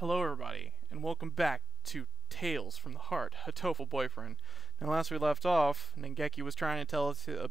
Hello, everybody, and welcome back to Tales from the Heart, Hatoful Boyfriend. Now, last we left off, Nageki was trying to tell us a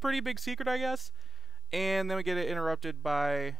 pretty big secret, I guess, and then we get it interrupted by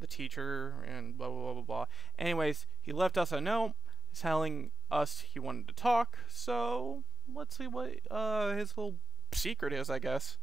the teacher and blah blah blah blah blah. Anyways, he left us a note telling us he wanted to talk, so let's see what uh, his little secret is, I guess.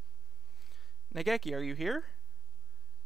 Nageki, are you here?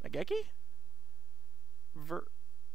Nageki? Ver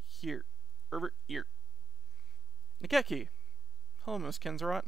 here. Over here. Nageki. Hello, Miss Kenzarat.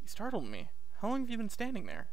You startled me. How long have you been standing there?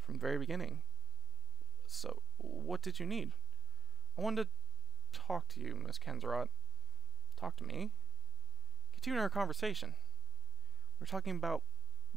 From the very beginning. So, what did you need? I wanted to talk to you, Miss Kenzarat. Talk to me? Continue our conversation. We're talking about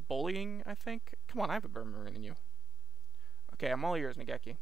bullying, I think. Come on, I have a better memory than you. Okay, I'm all ears, Nageki.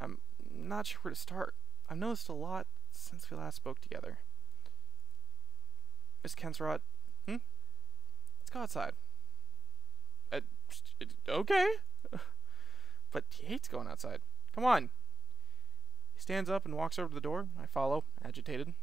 I'm not sure where to start. I've noticed a lot since we last spoke together. Miss Kenserot, hmm? Let's go outside. Uh, okay. but he hates going outside. Come on. He stands up and walks over to the door. I follow, agitated.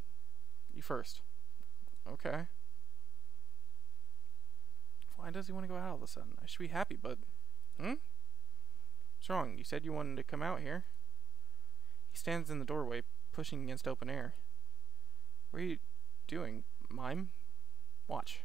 You first. Okay. Why does he want to go out all of a sudden? I should be happy, but... Hmm? What's wrong? You said you wanted to come out here. He stands in the doorway, pushing against open air. What are you doing? Mime? Watch.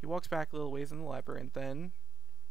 He walks back a little ways in the library and then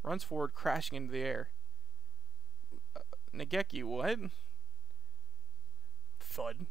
runs forward, crashing into the air. Uh, Nageki, what? Thud.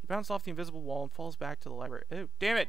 He bounces off the invisible wall and falls back to the library. Oh, damn it!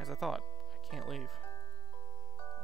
As I thought, I can't leave.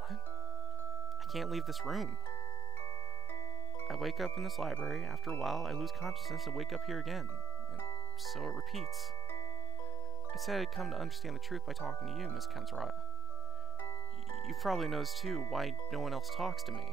What? I can't leave this room. I wake up in this library. After a while, I lose consciousness and wake up here again. And so it repeats. I said I'd come to understand the truth by talking to you, Miss Kensrot. You probably noticed too why no one else talks to me.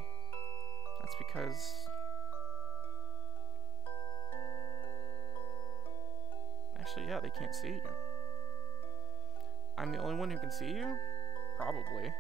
That's because... Actually, yeah, they can't see you. I'm the only one who can see you? Probably.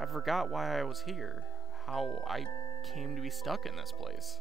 I forgot why I was here. How I came to be stuck in this place.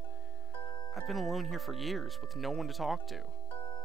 I've been alone here for years with no one to talk to.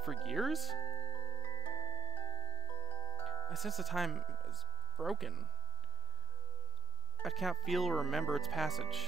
For years? My sense of time is broken. I can't feel or remember its passage.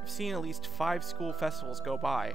I've seen at least five school festivals go by,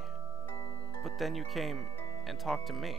but then you came and talked to me.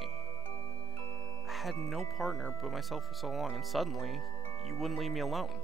I had no partner but myself for so long, and suddenly, you wouldn't leave me alone.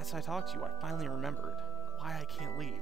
As I talked to you, I finally remembered why I can't leave.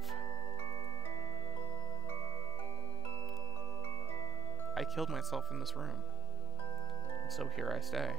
I killed myself in this room, and so here I stay.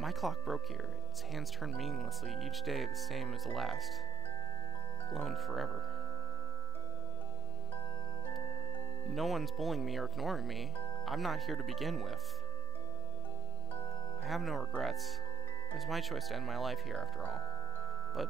My clock broke here. Its hands turned meaninglessly, each day the same as the last. Alone forever. No one's bullying me or ignoring me. I'm not here to begin with. I have no regrets. It was my choice to end my life here after all. But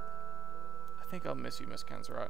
I think I'll miss you, Miss Kenzerat.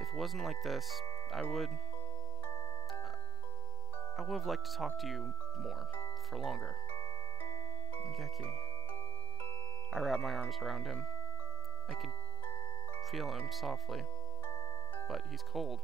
If it wasn't like this, I would... I would have liked to talk to you more, for longer. Geki. I wrap my arms around him. I can feel him softly, but he's cold.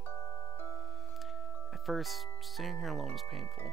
At first, staying here alone was painful,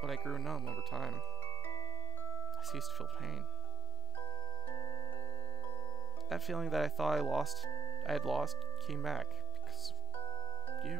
but I grew numb over time. I ceased to feel pain. That feeling that I thought I lost, I had lost, came back because of you.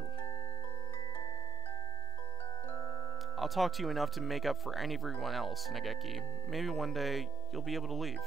I'll talk to you enough to make up for everyone else, Nageki. Maybe one day you'll be able to leave.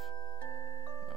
No.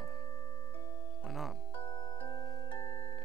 Why not?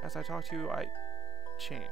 As I talked to you, I changed.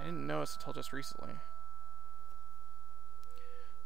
I didn't notice until just recently.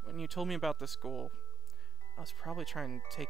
When you told me about this school, I was probably trying to take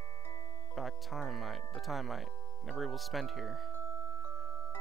back time I, the time I never able to spend here.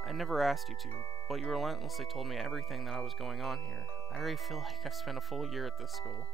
I never asked you to, but you relentlessly told me everything that I was going on here. I already feel like I've spent a full year at this school,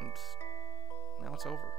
and now it's over.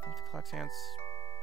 I think the clock's hands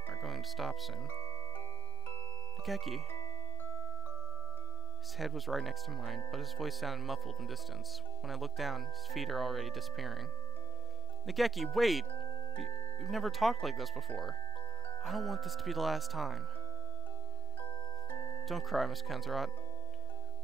are going to stop soon. Nageki. His head was right next to mine, but his voice sounded muffled in distance. When I looked down, his feet are already disappearing. Nageki, wait! We've never talked like this before. I don't want this to be the last time. Don't cry, Miss Kenzerat.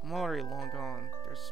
I'm already long gone. There's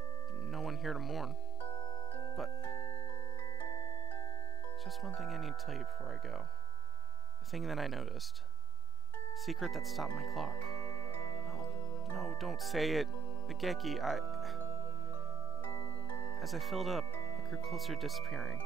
no one here to mourn. But just one thing I need to tell you before I go. The thing that I noticed. Secret that stopped my clock. No, no, don't say it. The Geki, I... As I filled up, I grew closer to disappearing.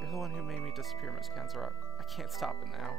You're the one who made me disappear, Miss Kenzerat. I can't stop it now.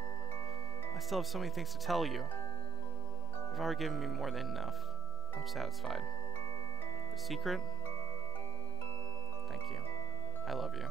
I still have so many things to tell you. You've already given me more than enough. I'm satisfied. The secret? Thank you. I love you.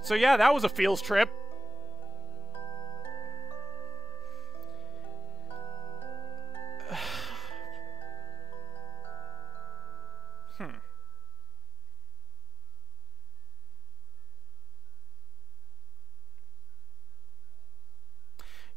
So yeah, that was a feels trip.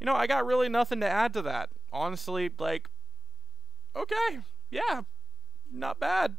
You know, I got really nothing to add to that. Honestly, like, okay, yeah, not bad.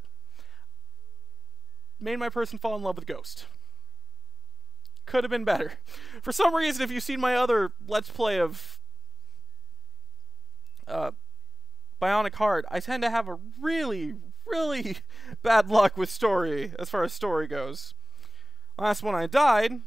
Made my person fall in love with Ghost could have been better. For some reason, if you've seen my other Let's Play of uh, Bionic Heart, I tend to have a really, really bad luck with story as far as story goes. Last one I died.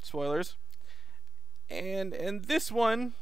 Spoilers. And and this one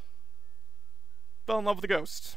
fell in love with a ghost.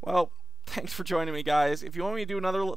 Well, thanks for joining me, guys. If you want me to do another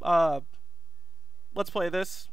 uh, let's play this.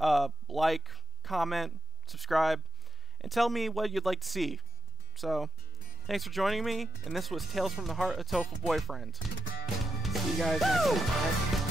Uh, like, comment, subscribe, and tell me what you'd like to see. So, thanks for joining me, and this was Tales from the Heart Hatoful Boyfriend. See you guys next time.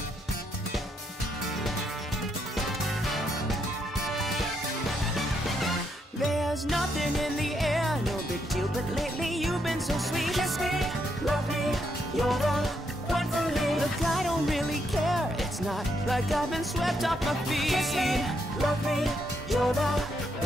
There's nothing in the air, no big deal, but lately you've been so sweet. Kiss me, love me, you're the one for me. Look, I don't really care, it's not like I've been swept off my feet. Kiss me, love me, you're the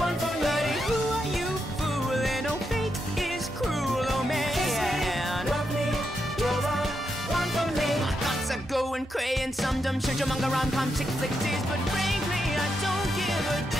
one for me. But who are you fooling? Oh, fate is cruel, oh man. Kiss me, love me, you're the one for me. My thoughts are going cray and some dumb shit, your manga rom-com chick flick tease, but frankly, I don't give a damn.